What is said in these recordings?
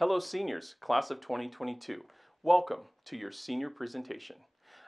Hello seniors, class of 2022. Welcome to your senior presentation.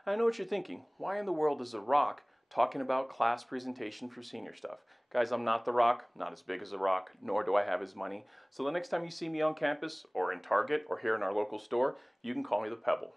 I know what you're thinking. Why in the world is The Rock talking about class presentation for senior stuff? Guys, I'm not The Rock, not as big as The Rock, nor do I have his money. So the next time you see me on campus or in Target or here in our local store, you can call me the Pebble.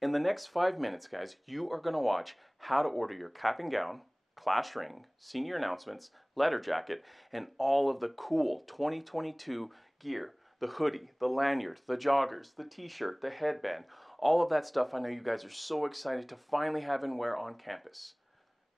In the next five minutes, guys, you are going to watch how to order your cap and gown, class ring, senior announcements, letter jacket, and all of the cool 2022 gear the hoodie, the lanyard, the joggers, the t-shirt, the headband, all of that stuff I know you guys are so excited to finally have and wear on campus.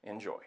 Enjoy.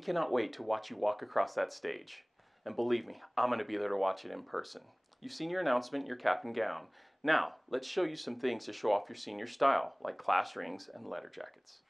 We cannot wait to watch you walk across that stage. And believe me, I'm going to be there to watch it in person. You've seen your announcement, your cap and gown. Now, let's show you some things to show off your senior style, like class rings and letter jackets.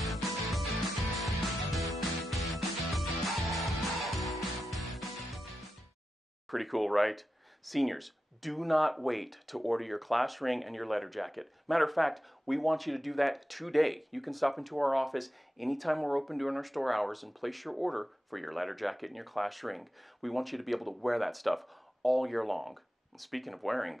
Pretty cool, right? Seniors, do not wait to order your class ring and your letter jacket. Matter of fact, we want you to do that today. You can stop into our office anytime we're open during our store hours and place your order for your letter jacket and your class ring. We want you to be able to wear that stuff all year long. And speaking of wearing,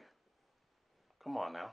come on now.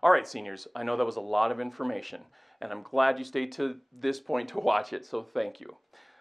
All right, seniors, I know that was a lot of information, and I'm glad you stayed to this point to watch it, so thank you.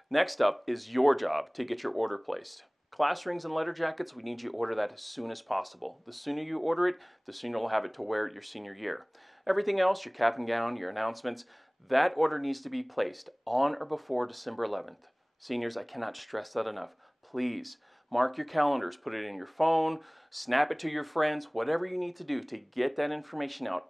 Next up is your job to get your order placed. Class rings and letter jackets, we need you to order that as soon as possible. The sooner you order it, the sooner you'll have it to wear your senior year. Everything else, your cap and gown, your announcements, that order needs to be placed on or before December 11th. Seniors, I cannot stress that enough. Please Mark your calendars, put it in your phone, snap it to your friends, whatever you need to do to get that information out.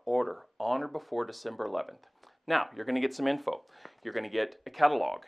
Order on or before December 11th. Now, you're going to get some info. You're going to get a catalog.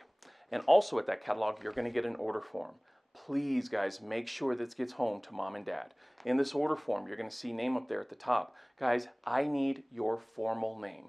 And also at that catalog, you're going to get an order form. Please, guys, make sure this gets home to mom and dad. In this order form, you're going to see name up there at the top. Guys, I need your formal name.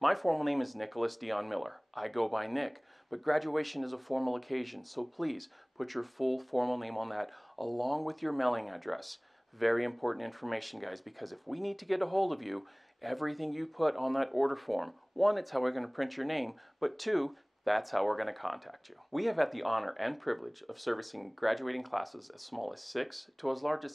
My formal name is Nicholas Dion Miller. I go by Nick, but graduation is a formal occasion, so please put your full formal name on that along with your mailing address. Very important information, guys, because if we need to get a hold of you, everything you put on that order form, one, it's how we're going to print your name, but two, that's how we're going to contact you. We have had the honor and privilege of servicing graduating classes as small as 6 to as large as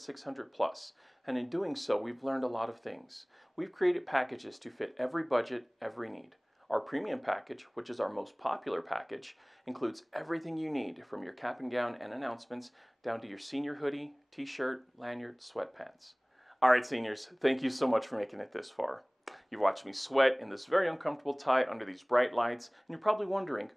600 plus, and in doing so, we've learned a lot of things. We've created packages to fit every budget, every need. Our premium package, which is our most popular package, includes everything you need from your cap and gown and announcements down to your senior hoodie, t-shirt, lanyard, sweatpants. All right, seniors, thank you so much for making it this far. You've watched me sweat in this very uncomfortable tie under these bright lights, and you're probably wondering,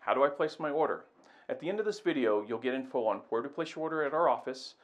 how do I place my order? At the end of this video, you'll get info on where to place your order at our office,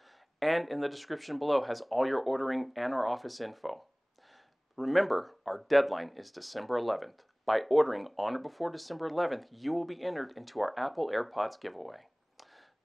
and in the description below has all your ordering and our office info. Remember, our deadline is December 11th. By ordering on or before December 11th, you will be entered into our Apple AirPods giveaway.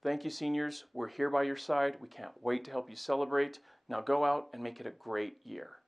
Thank you, seniors. We're here by your side. We can't wait to help you celebrate. Now go out and make it a great year.